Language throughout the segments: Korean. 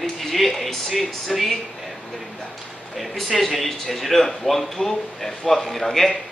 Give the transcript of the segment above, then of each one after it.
헤리티지 AC3 네, 모델입니다. 네, 피스의 재- 재질은 1, 2, 네, 4와 동일하게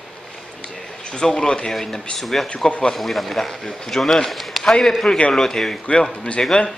이제 주석으로 되어 있는 피스고요. Dukoff와 동일합니다. 그리고 구조는 high baffle 계열로 되어 있고요. 음색은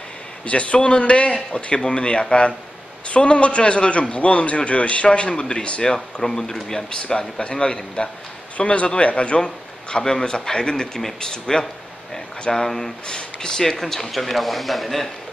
이제 쏘는데 어떻게 보면 약간 쏘는 것 중에서도 좀 무거운 음색을 저 싫어하시는 분들이 있어요. 그런 분들을 위한 피스가 아닐까 생각이 됩니다. 쏘면서도 약간 좀 가벼우면서 밝은 느낌의 피스고요. 예, 가장 피스의 큰 장점이라고 한다면은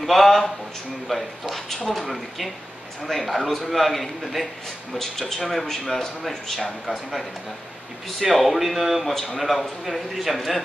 저음과 뭐 중음과 이렇게 또 합쳐놓은 그런 느낌? 예, 상당히 말로 설명하기는 힘든데 한번 직접 체험해 보시면 상당히 좋지 않을까 생각이 됩니다. 이 피스에 어울리는 뭐 장르라고 소개를 해드리자면은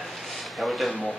내가 볼 때는 뭐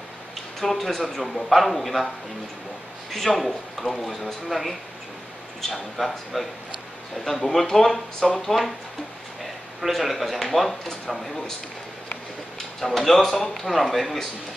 트로트에서도 좀 뭐 빠른 곡이나 아니면 좀 뭐 퓨전곡 그런 곡에서 상당히 좀 좋지 않을까 생각이 됩니다. 자, 일단 normal tone, subtone, 예, 플레절레까지 한번 테스트를 한번 해보겠습니다. 자 먼저 서브톤을 한번 해보겠습니다.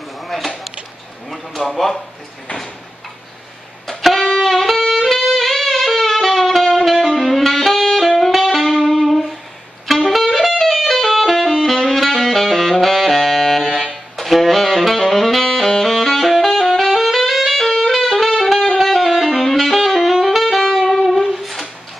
subtone도 상당히 잘 나옵니다. 자, normal tone도 한번 테스트 해 보겠습니다.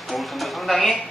normal tone도 상당히 네,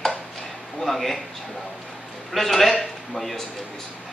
포근하게 잘 나옵니다. 네, 플레절렛 한번 이어서 내보겠습니다.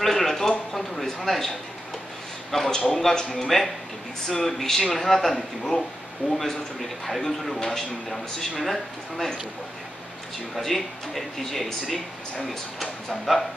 플레줄렛도 컨트롤이 상당히 잘 됩니다. 그러니까 뭐 저음과 중음에 믹스 믹싱을 해놨다는 느낌으로 고음에서 좀 이렇게 밝은 소리를 원하시는 분들 한번 쓰시면은 상당히 좋을 것 같아요. 지금까지 LTG A3 사용했습니다. 감사합니다.